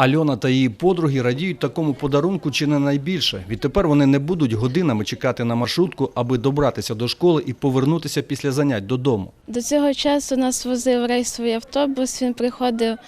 Альона та її подруги радіють такому подарунку чи не найбільше. Відтепер вони не будуть годинами чекати на маршрутку, аби добратися до школи і повернутися після занять додому. До цього часу нас возив рейсовий автобус. Він приходив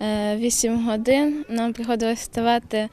е, 8 годин. Нам приходилось вставати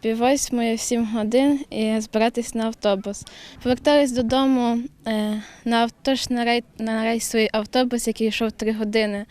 пів восьмої, 7 годин і збиратись на автобус. Повертались додому е, на авто, на, рей, на рейсовий автобус, який йшов 3 години.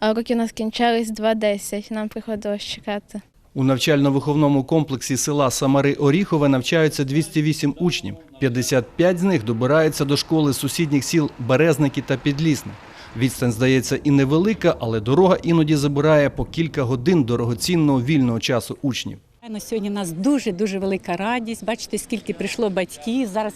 А уроки у нас кінчались 2.10. Нам приходилось чекати. У навчально-виховному комплексі села Самари Оріхове навчаються 208 учнів. 55 з них добираються до школи сусідніх сіл Березники та Підлісне. Відстань здається і невелика, але дорога іноді забирає по кілька годин дорогоцінного вільного часу учнів. На сьогодні у нас дуже дуже велика радість. Бачите, скільки прийшло батьків. Зараз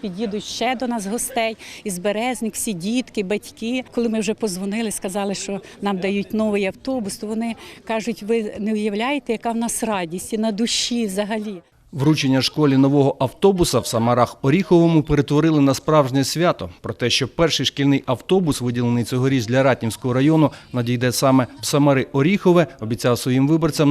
під'їдуть ще до нас гостей із Березник, всі дітки, батьки. Коли ми вже позвонили, сказали, що нам дають новий автобус, то вони кажуть, ви не уявляєте, яка в нас радість і на душі взагалі. Вручення школі нового автобуса в Самарах Оріховому перетворили на справжнє свято. Про те, що перший шкільний автобус, виділений цьогоріч для Ратнівського району, надійде саме в Самари Оріхове, обіцяв своїм виборцям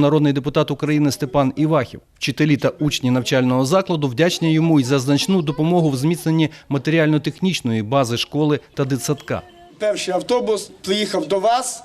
народний депутат України Степан Івахів. Вчителі та учні навчального закладу вдячні йому й за значну допомогу в зміцненні матеріально-технічної бази школи та дитсадка. Перший автобус приїхав до вас,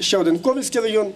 ще один Ковальський район.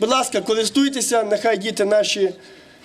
Будь ласка, користуйтеся, нехай діти наші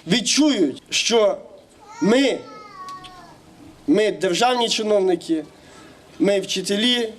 відчують, що ми, ми державні чиновники, ми вчителі,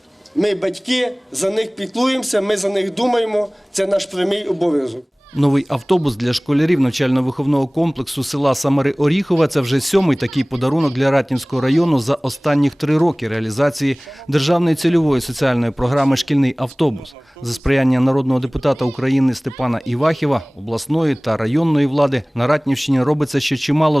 ми батьки, за них піклуємося, ми за них думаємо. Це наш прямий обов'язок. Новий автобус для школярів навчально-виховного комплексу села Самари Оріхова – це вже сьомий такий подарунок для Ратнівського району за останніх три роки реалізації державної цільової соціальної програми «Шкільний автобус». За сприяння народного депутата України Степана Івахіва, обласної та районної влади на Ратнівщині робиться ще чимало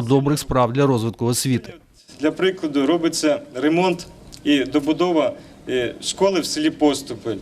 добрих справ для розвитку освіти. Для прикладу, робиться ремонт і добудова е, школи в селі Поступель.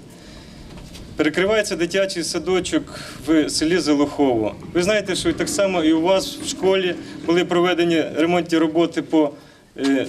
Перекривається дитячий садочок в селі Золохово. Ви знаєте, що так само і у вас в школі були проведені ремонтні роботи по, е,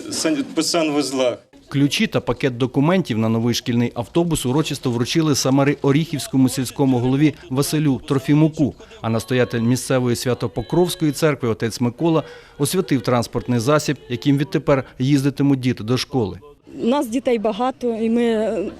по санвузлах. Ключі та пакет документів на новий шкільний автобус урочисто вручили Самари Оріхівському сільському голові Василю Трофімуку. А настоятель місцевої Свято-Покровської церкви отець Микола освятив транспортний засіб, яким відтепер їздитимуть діти до школи. У нас дітей багато, і ми е,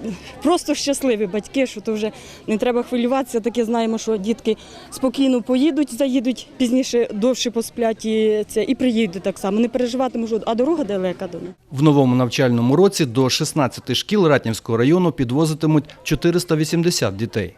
просто щасливі батьки, що то вже не треба хвилюватися. Таке знаємо, що дітки спокійно поїдуть, заїдуть пізніше, довше посплять і це і приїдуть так само. Не переживатимуть, а дорога далека до них. В новому навчальному році до 16 шкіл Ратнівського району підвозитимуть 480 дітей.